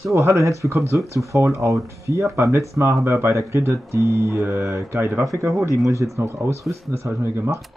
So, hallo und herzlich willkommen zurück zu Fallout 4. Beim letzten Mal haben wir bei der Grinde die äh, geile Waffe geholt. Die muss ich jetzt noch ausrüsten, das habe ich mir gemacht.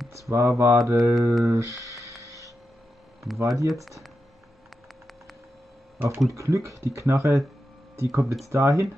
Und zwar war das... Wo war die jetzt? Auf gut Glück, die Knarre, die kommt jetzt dahin.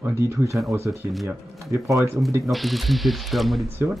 Und die tue ich dann aussortieren hier. Wir brauchen jetzt unbedingt noch bisschen 45 Munition.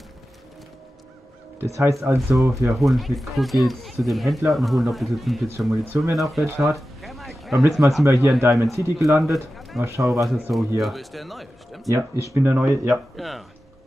Das heißt also, wir holen, wir gehen jetzt zu dem Händler und holen noch bis zu 45 Munition, wenn er noch welche hat. Beim letzten Mal sind wir hier in Diamond City gelandet. Mal schauen, was es so hier. Du bist der Neue, stimmt's? Ja, ich bin der Neue. Ja. Ja,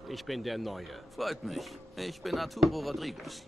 ich bin der Neue. Freut mich. Ich bin Arturo Rodriguez.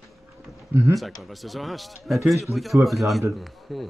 Mhm. Sag mal, was du so hast. Natürlich zu auch mal behandelt. Hm.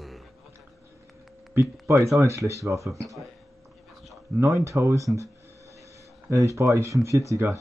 Big Boy ist auch eine schlechte Waffe. 9000. Äh, ich brauche eigentlich schon 40er.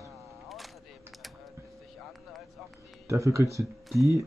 Dafür kriegst du die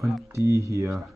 und die hier.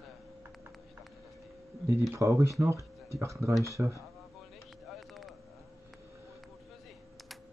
Ne, die brauche ich noch. Die 38er.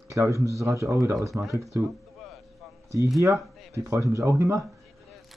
Ich glaube, ich muss das Radio auch wieder ausmachen. Kriegst du die hier. Die brauche ich nämlich auch nicht mehr.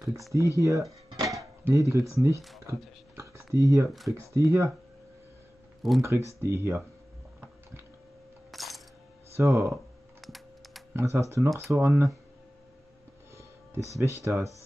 Kriegst die hier. Ne, die kriegst du nicht. Krieg, kriegst die hier. Kriegst die hier. Und kriegst die hier. So. Was hast du noch so an des Wächters?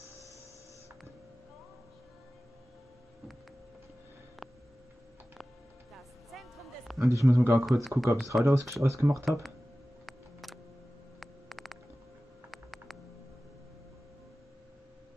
Und ich muss mal gar kurz gucken, ob ich das Radio aus ausgemacht habe.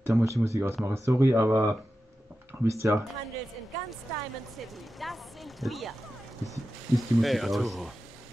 Da muss ich die Musik ausmachen. Sorry, aber wisst ja, wir. ist, ist die Musik Hey, aus.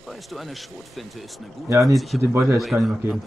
Weißt du, eine Schrotflinte ist eine gute Ja, nee, zu dem wollte ich gar nicht mehr. Aber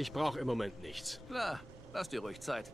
ich brauche im Moment nichts. Klar, lass dir ruhig Zeit.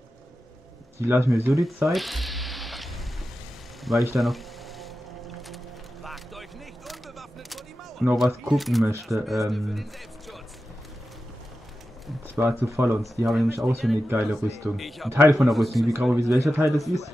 Die lassen mir so die Zeit, weil ich da noch, Wagt euch nicht unbewaffnet vor die Mauer. noch was gucken möchte. Ähm, und zwar zu Fallons. Die haben nämlich auch so eine geile Rüstung. Ein Teil von der Rüstung. Wie grau wie welcher Teil das ist.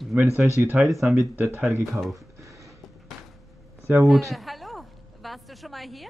Wenn es der richtige Teil ist, dann wird der Teil gekauft. Sehr gut. Äh, hallo? Warst du schon mal hier?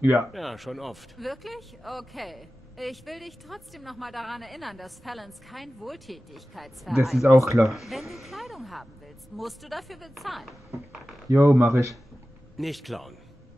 Ja. Ja, schon oft. Wirklich? Okay. Ich will dich trotzdem noch mal daran erinnern, dass Fallons kein Wohltätigkeitsverein Das ist auch klar. Wenn du Kleidung haben willst, musst du dafür bezahlen. Jo, mach ich. Nicht klauen.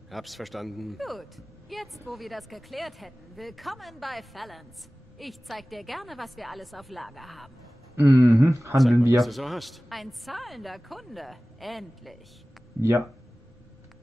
Hab's verstanden. Gut. Jetzt, wo wir das geklärt hätten, willkommen bei Fallons. Ich zeig dir gerne, was wir alles auf Lager haben. Mhm. Handeln mal, wir. was du so hast. Ein zahlender Kunde. Endlich. Ja.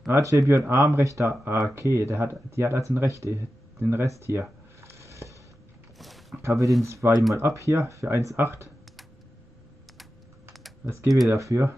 Ah, Champion Arm, rechter AK. Der hat, die hat also den, Recht, den Rest hier. Haben wir den zweimal ab hier für 1,8. Was geben wir dafür?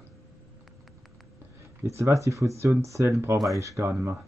Ihr was? Die Fusionszellen brauchen wir eigentlich gar nicht mehr.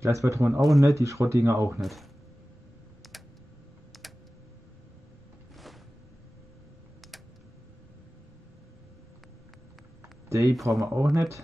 Glaspatronen auch nicht, die Schrottdinger auch nicht. Day brauchen wir auch nicht.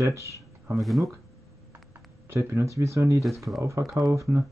Jet haben wir genug. Jet benutze ich wieso nie, das können wir auch verkaufen.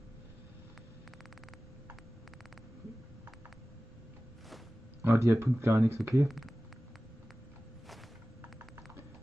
Oh, die hat Punkt gar nichts, okay.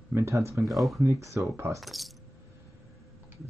Momentan bringt auch nichts, so passt.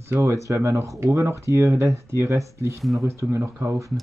So, jetzt werden wir noch oben noch die, die restlichen Rüstungen noch kaufen.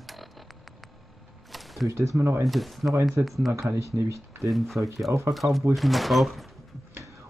Tue das mal noch einsetzen, noch einsetzen, dann kann ich nämlich den Zeug hier auch verkaufen, wo ich ihn noch brauche.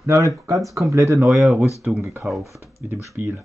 Und habe eine ganz komplette neue Rüstung gekauft mit dem Spiel.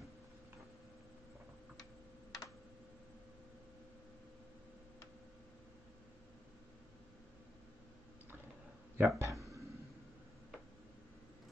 Ja.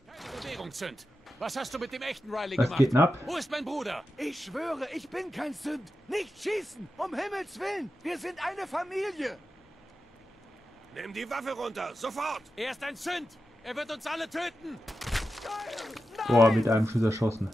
Keine Bewegung, Zünd. Was hast du mit dem echten Riley Was gemacht? geht denn ab? Wo ist mein Bruder? Ich schwöre, ich bin kein Sünd. Nicht schießen! Um Himmels Willen! Wir sind eine Familie! Nimm die Waffe runter, sofort! Er ist ein Zünd! Er wird uns alle töten! Boah, mit einem Schuss erschossen.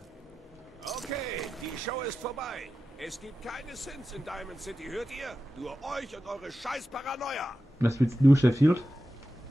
Okay, die Show ist vorbei. Es gibt keine Sins in Diamond City, hört ihr? Nur euch und eure scheiß Paranoia. Was willst du, Sheffield?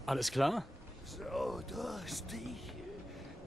Alles klar? So durstig.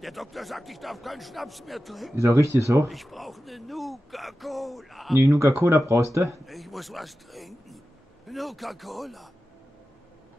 Der Doktor sagt, ich darf keinen Schnaps mehr trinken. Ist auch richtig so. Ich brauche eine Nuka-Cola. Die Nuka-Cola brauchst du? Ich muss was trinken. Nuka-Cola.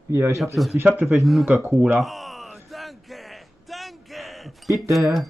Ja, ich hab so, ich hab so vielleicht eine Nuka-Cola. Bitte.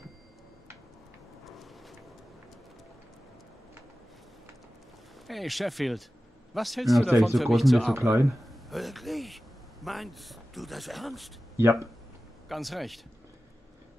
Hey, Sheffield. Was hältst Ja, du davon so für groß mich und zu nicht so klein. Wirklich? Meinst du das ernst? Ja, Ganz recht.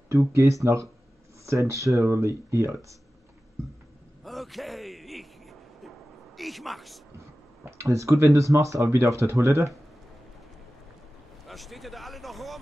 du gehst nach Century Hills. Okay, ich. Ich mach's. Das ist gut, wenn du es machst, aber wieder auf der Toilette. Was steht ihr da alle noch rum?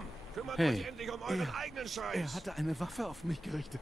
Kümmert Hey. euch endlich um euren Er- eigenen Er Scheiß. hatte eine Waffe auf mich gerichtet.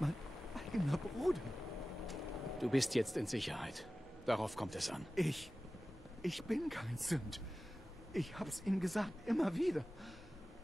Mein eigener Bruder. Du bist jetzt in Sicherheit. Darauf kommt es an. Ich. Ich bin kein Sünd. Ich hab's ihm gesagt, immer wieder.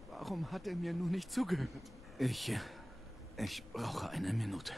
Warum hat er mir nur nicht zugehört? Ich. Ich brauche eine Minute.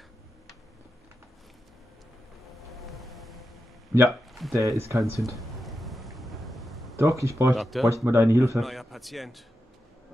Ja, der ist kein Sünd. Doch, ich bräuchte mal deine Hilfe. Neuer Patient.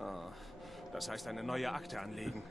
Ah, das heißt eine neue Akte anlegen.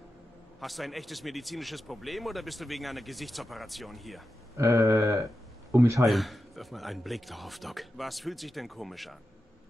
Hast du ein echtes medizinisches Problem oder bist du wegen einer Gesichtsoperation hier? Äh, um mich heilen. Wirf mal einen Blick darauf, Doc. Was fühlt sich denn komisch an?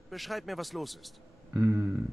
Beschreib mir, was los ist. Die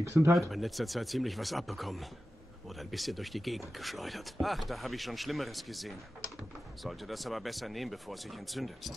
Ich Gesundheit? habe in letzter Zeit ziemlich was abbekommen. Wurde ein bisschen durch die Gegend geschleudert. Ach, da habe ich schon Schlimmeres gesehen. Sollte das aber besser nehmen, bevor es sich entzündet.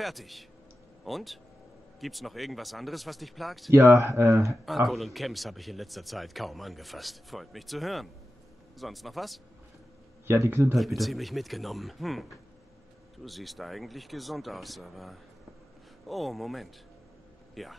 Fertig. Und? Gibt's noch irgendwas anderes, was dich plagt? Ja, äh, ach, Alkohol und Camps habe ich in letzter Zeit kaum angefasst. Freut mich zu hören. Sonst noch was? ja, die Gesundheit Ich bin bitte. ziemlich mitgenommen. Du siehst eigentlich gesund aus, aber... Oh, Moment. Ja,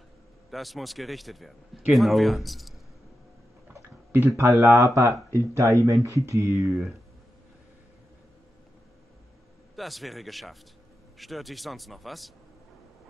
das muss gerichtet werden. Genau. Bisschen Palaber in Diamond City. Das wäre geschafft. Stört dich sonst noch was?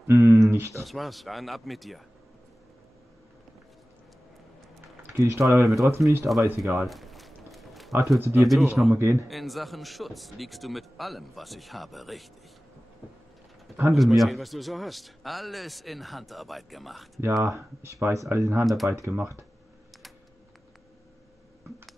Hm, nicht. Das war's. Dann ab mit dir. Geht die Steuer mir trotzdem nicht, aber ist egal. Arthur, zu dir will ich nochmal gehen. In Sachen Schutz liegst du mit allem, was ich habe, richtig. Handel mir. sehen, was du so hast. Alles in Handarbeit gemacht. Ja, ich weiß, alles in Handarbeit gemacht.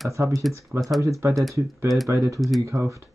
Was habe ich jetzt, was habe ich jetzt bei der bei, bei der Tusi gekauft?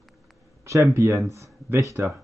Champions, Wächter.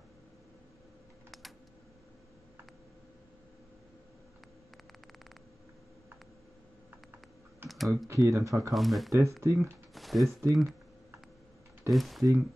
Okay, dann verkaufen wir das Ding, das Ding, das Ding,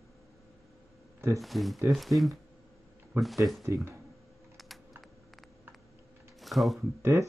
das Ding, das Ding und das Ding kaufen das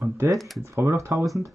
und das. Jetzt brauchen wir noch 1000.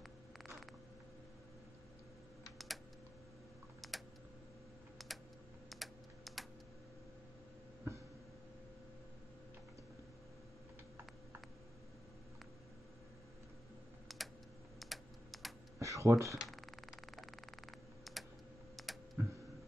Schrott.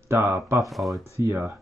Da, Buff-Outs, hier.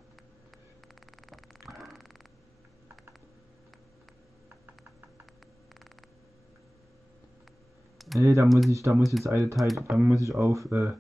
Nee, da muss ich, da muss ich jetzt eine Teil, da muss ich auf, äh,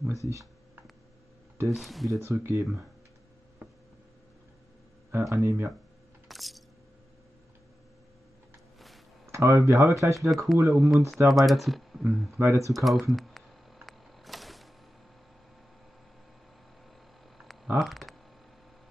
muss ich das wieder zurückgeben. Äh, annehmen, ja. Aber wir haben gleich wieder Kohle, um uns da weiter zu, weiter zu kaufen. 8,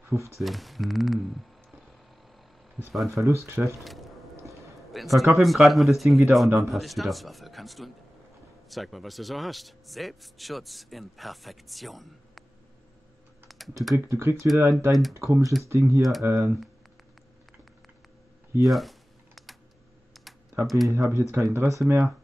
15. Hm. Das war ein Verlustgeschäft. Wenn's Verkauf dir ihm gerade nur das Ding wieder und dann passt wieder. Zeig mal, was du so hast. Selbstschutz in Perfektion. Du, krieg, du kriegst wieder dein, dein komisches Ding hier. ähm, hier habe ich, hab ich jetzt kein Interesse mehr.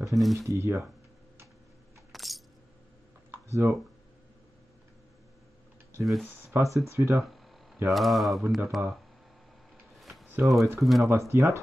Dafür nehme ich die hier. So. Sind wir jetzt fast jetzt wieder? Ja, wunderbar. So, jetzt gucken wir noch, was die hat.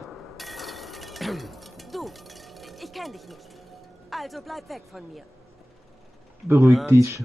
Du, ich kenne dich nicht. Also bleib weg von mir. Beruhig Ganz dich.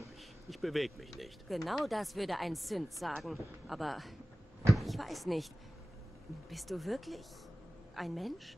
Ich bewege mich nicht. Genau das würde ein Sünd sagen. Aber ich weiß nicht. Bist du wirklich ein Mensch?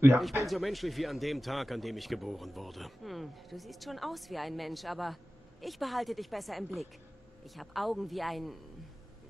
Ja, Ich bin so menschlich wie an dem Tag, an dem ich geboren wurde. Hm, du siehst schon aus wie ein Mensch, aber ich behalte dich besser im Blick. Ich habe Augen wie ein...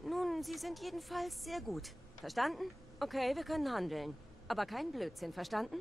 Nun, sie sind jedenfalls sehr gut. Verstanden? Okay, wir können handeln. Aber kein Blödsinn, verstanden?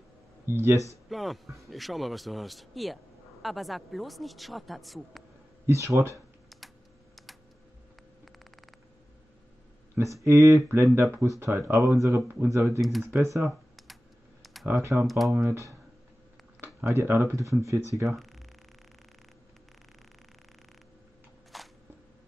yes. Klar, ich schau mal, was du hast. Hier. Aber sag bloß nicht Schrott dazu. Ist Schrott. Das E Blender Brustteil. Aber unsere unsere Dings ist besser. Haarklauen brauchen wir nicht. Ah, die hat auch bitte 45er.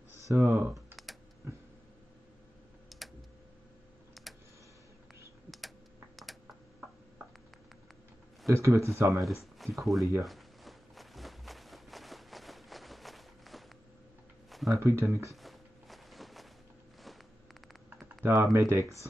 So. Das können wir zusammen, das die Kohle hier. Ah, bringt ja nichts. Da, Medex.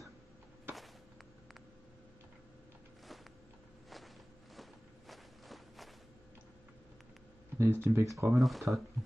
Ne, Steampex brauchen wir noch Taten.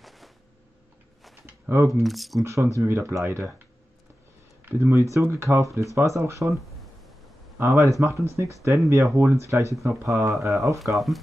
Oh, und schon sind wir wieder pleite. Bisschen Munition gekauft, das war's auch schon. Aber das macht uns nichts, denn wir holen uns gleich jetzt noch ein paar äh, Aufgaben.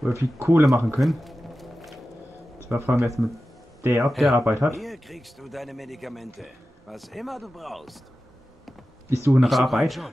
Wo wir viel Kohle machen können. Zwar fragen wir jetzt mit der, ob der Arbeit hat. Hier kriegst du deine Medikamente. Was immer du brauchst. Ich suche nach Ich Arbeit. Job.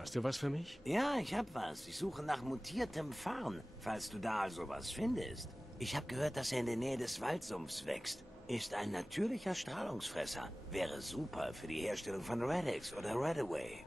Hast du was für mich? Ja, ich hab was. Ich suche nach mutiertem Farn, falls du da also was findest. Ich habe gehört, dass er in der Nähe des Waldsumpfs wächst. Ist ein natürlicher Strahlungsfresser. Wäre super für die Herstellung von Radix oder Radaway.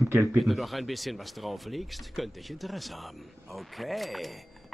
Und Geld Wenn du bitten. doch ein bisschen was drauf legst, könnte ich Interesse haben. Okay.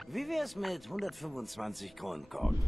Wie wär's mit 125 Kronkorken?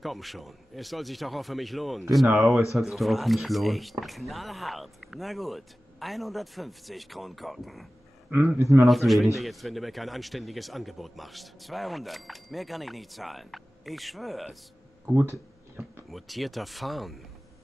Komm schon, es soll sich doch auch für mich lohnen. Genau, es hat sich doch auch nicht verhandelst lohnt. echt knallhart. Na gut. 150 Kronkorken. Hm, ist mir noch Ich zu wenig. jetzt, wenn du mir kein anständiges Angebot machst. 200. Mehr kann ich nicht zahlen. Ich schwör's. Gut. Ja. Mutierter Farn.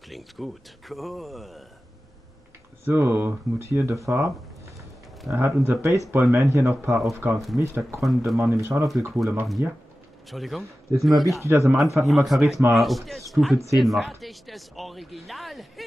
Klingt gut. Cool. So, mutierende Farbe. Dann hat unser Baseballman hier noch ein paar Aufgaben für mich. Da konnte man nämlich auch noch viel Kohle machen hier. Entschuldigung? Das ist immer wichtig, dass am Anfang immer Charisma auf Stufe 10 macht.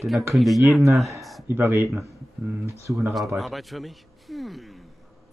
Denn dann könnt ihr jeden äh, überreden. Hm, Suche nach Arbeit. Arbeit für mich?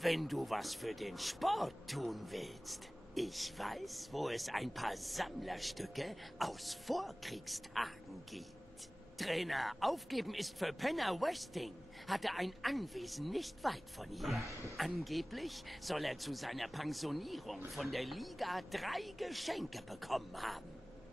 Wenn du was für den Sport tun willst. Ich weiß, wo es ein paar Sammlerstücke aus Vorkriegstagen gibt. Trainer, aufgeben ist für Penner Westing. Hatte ein Anwesen nicht weit von hier. Angeblich soll er zu seiner Pensionierung von der Liga drei Geschenke bekommen haben.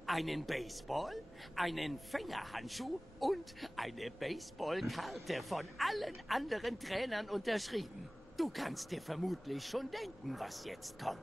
Einen Baseball, einen Fängerhandschuh und eine Baseballkarte von allen anderen Trainern unterschrieben. Du kannst dir vermutlich schon denken, was jetzt kommt.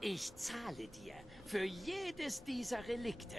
Ich zahle dir für jedes dieser Relikte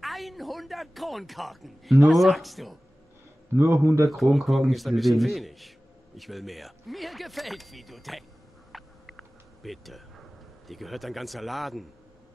100 Kronkorken. Nur- Was sagst du? Nur 100 Kronkorken ist ein wenig. wenig. Ich will mehr. Mir gefällt, wie du denkst. Bitte. Dir gehört ein ganzer Laden.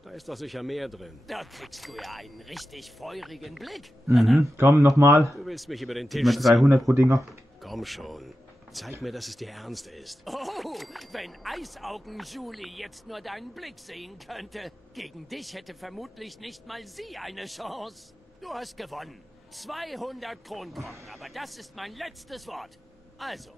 Da ist doch sicher mehr drin. Da kriegst du ja einen richtig feurigen Blick. Mhm. Komm, nochmal. Du willst mich über den Tisch ziehen. 300 pro Dinger. Komm schon. Zeig mir, dass es dir ernst ist. Oh, wenn Eisaugen Julie jetzt nur deinen Blick sehen könnte. Gegen dich hätte vermutlich nicht mal sie eine Chance. Du hast gewonnen. 200 Kronkorken, aber das ist mein letztes Wort. Also,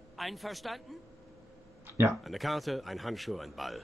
einverstanden? Ja, Eine Karte, ein Handschuh, ein Ball.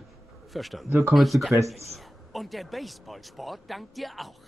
Verstanden. so kommen wir zu Quests. Und der Baseballsport dankt dir auch.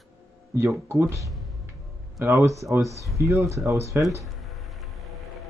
Jo, gut. Raus aus Field, aus Feld.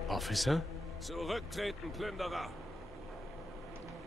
Officer? Zurücktreten, Plünderer.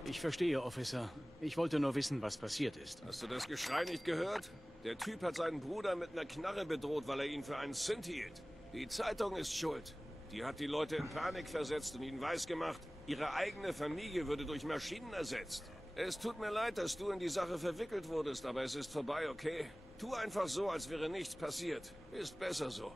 Ich verstehe, Officer. Ich wollte nur wissen, was passiert ist. Hast du das Geschrei nicht gehört? Der Typ hat seinen Bruder mit einer Knarre bedroht, weil er ihn für einen Synth hielt. Die Zeitung ist schuld. Die hat die Leute in Panik versetzt und ihnen weisgemacht, ihre eigene Familie würde durch Maschinen ersetzt. Es tut mir leid, dass du in die Sache verwickelt wurdest, aber es ist vorbei, okay? Tu einfach so, als wäre nichts passiert. Ist besser so.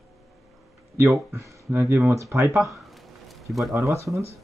Jo, dann gehen wir uns Piper. Die wollte auch noch was von uns.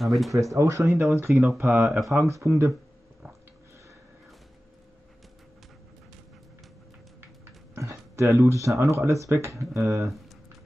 Haben wir die Quest auch schon hinter uns, kriegen noch ein paar Erfahrungspunkte. Der Loot ist dann auch noch alles weg. Äh,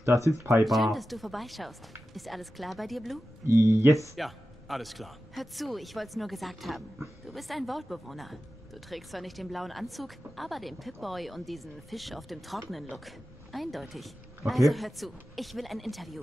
da sitzt Schön, Piper. dass du vorbeischaust. Ist alles klar bei dir, Blue? Yes. Ja, alles klar. Hör zu, ich wollte es nur gesagt haben. Du bist ein Vault-Bewohner. Du trägst zwar nicht den blauen Anzug, aber den Pip-Boy und diesen Fisch auf dem trockenen Look. Eindeutig. Okay. Also hör zu, ich will ein Interview.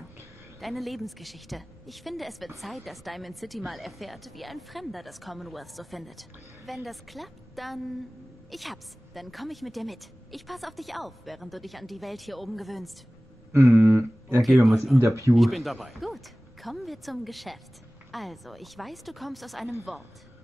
Deine Lebensgeschichte. Ich finde, es wird Zeit, dass Diamond City mal erfährt, wie ein Fremder das Commonwealth so findet. Wenn das klappt, dann... Ich hab's. Dann komme ich mit dir mit. Ich pass auf dich auf, während du dich an die Welt hier oben gewöhnst. Mm, dann gehen wir mal ins. Interview. Ich bin dabei. Gut, kommen wir zum Geschäft. Also, ich weiß, du kommst aus einem Vault.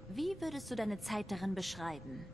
Wie würdest du deine Zeit darin beschreiben?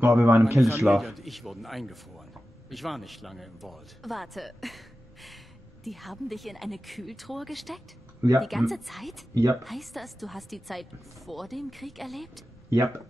Oh, wir waren im Kälteschlaf. Ich wurden eingefroren. Ich war nicht lange im Vault. Warte. Die haben dich in eine Kühltruhe gesteckt? Ja. Die ganze Zeit? Ja. Heißt das, du hast die Zeit vor dem Krieg erlebt? Ja.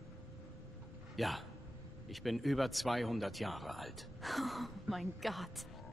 Ja. Ich bin über 200 Jahre alt. Oh mein Gott.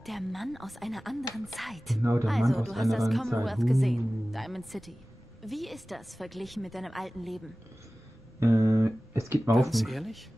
Der Mann aus einer anderen Zeit. Genau, der Mann also, aus du hast das Commonwealth Zeit. Uh. gesehen. Diamond City. Wie ist das verglichen mit deinem alten Leben? Äh, es gibt mir Ganz Hoffnung. ehrlich?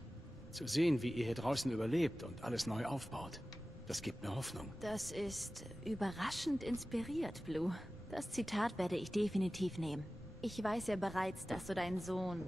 Zu sehen, wie ihr hier draußen überlebt und alles neu aufbaut, das gibt mir Hoffnung. Das ist überraschend inspiriert, Blue. Das Zitat werde ich definitiv nehmen. Ich weiß ja bereits, dass du deinen Sohn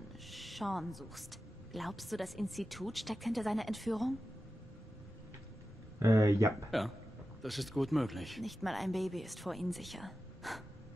Sean suchst. Glaubst du, das Institut steckt hinter seiner Entführung? Äh, ja. Ja, das ist gut möglich. Nicht mal ein Baby ist vor ihnen sicher.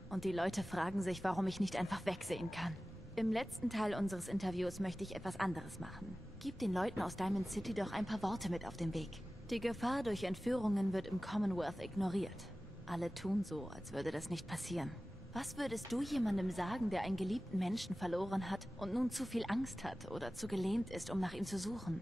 Und die Leute fragen sich, warum ich nicht einfach wegsehen kann. Im letzten Teil unseres Interviews möchte ich etwas anderes machen. Gib den Leuten aus Diamond City doch ein paar Worte mit auf den Weg. Die Gefahr durch Entführungen wird im Commonwealth ignoriert. Alle tun so, als würde das nicht passieren. Was würdest du jemandem sagen, der einen geliebten Menschen verloren hat und nun zu viel Angst hat oder zu gelähmt ist, um nach ihm zu suchen?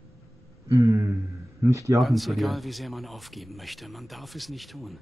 Hm, nicht Ganz verlieren. egal, wie sehr man aufgeben möchte, man darf es nicht tun.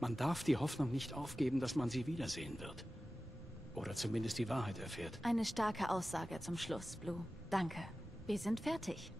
Man darf die Hoffnung nicht aufgeben, dass man sie wiedersehen wird. Oder zumindest die Wahrheit erfährt. Eine starke Aussage zum Schluss, Blue. Danke. Wir sind fertig.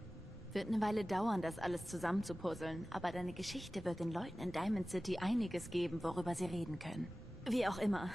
Wird eine Weile dauern, das alles zusammenzupuzzeln, aber deine Geschichte wird den Leuten in Diamond City einiges geben, worüber sie reden können. Wie auch immer.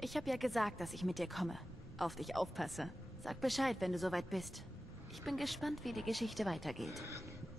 Ich habe ja gesagt, dass ich mit dir komme. Auf dich aufpasse. Sag Bescheid, wenn du soweit bist. Ich bin gespannt, wie die Geschichte weitergeht.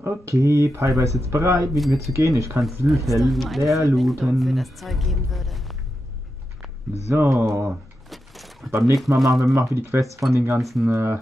Okay, Piper ist jetzt bereit, mit mir zu gehen. Ich kann es leer looten. das Zeug geben würde. So. Beim nächsten Mal machen wir, machen wir die Quests von den ganzen äh,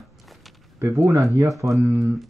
Bewohnern hier von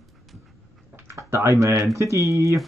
Diamond City.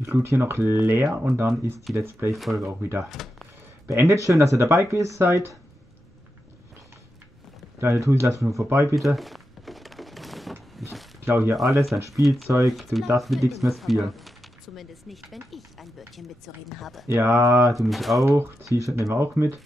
Ich loot hier noch leer und dann ist die Let's Play Folge auch wieder beendet. Schön, dass ihr dabei gewesen seid. Kleine Tusi, lass mich nur vorbei, bitte. Ich klaue hier alles, dein Spielzeug. Du darfst mit nichts mehr spielen. Zumindest nicht, wenn ich ein Wörtchen mitzureden habe. Ja, du mich auch. T-Shirt nehmen wir auch mit.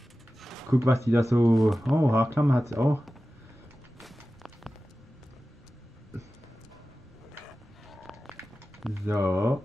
Guck, was die da so. Oh, Haarklammer hat sie auch. So.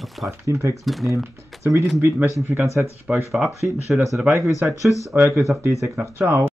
Ein paar Steampacks mitnehmen. So, mit diesem Beat möchte ich mich ganz herzlich bei euch verabschieden. Schön, dass ihr dabei gewesen seid. Tschüss, euer Chris auf D6 nach. Ciao.